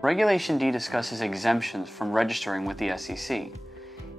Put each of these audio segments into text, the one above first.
Regulation D discusses exemptions from registering with the SEC.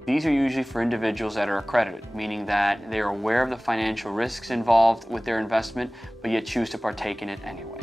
These are usually for individuals that are accredited, meaning that they are aware of the financial risks involved with their investment, but yet choose to partake in it anyway.